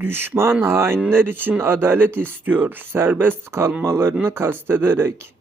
Düşman hainler için adalet istiyor, serbest kalmalarını kastederek.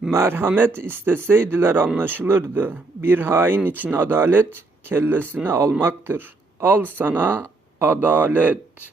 Merhamet isteseydiler anlaşılırdı. Bir hain için adalet kellesini almaktır. Al sana adalet.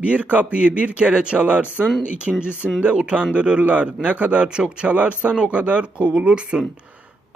Bir kapıyı bir kere çalarsın, ikincisinde utandırırlar. Ne kadar çok çalarsan o kadar kovulursun.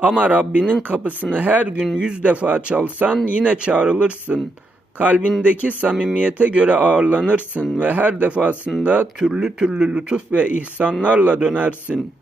Ama Rabbinin kapısını her gün yüz defa çalsan yine çağrılırsın. Kalbindeki samimiyete göre ağırlanırsın ve her defasında türlü türlü lütuf ve ihsanlarla dönersin.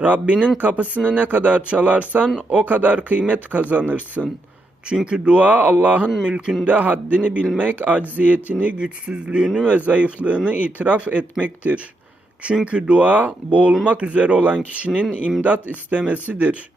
Rabbinin kapısını ne kadar çalarsan o kadar kıymet kazanırsın. Çünkü dua Allah'ın mülkünde haddini bilmek, acziyetini, güçsüzlüğünü ve zayıflığını itiraf etmektir. Çünkü dua boğulmak üzere olan kişinin imdat istemesidir.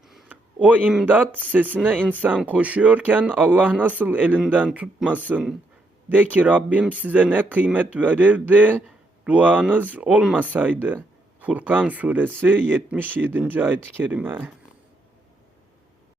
O imdat sesine insan koşuyorken Allah nasıl elinden tutmasın? De ki Rabbim size ne kıymet verirdi duanız olmasaydı. Furkan suresi 77. ayet-i kerime.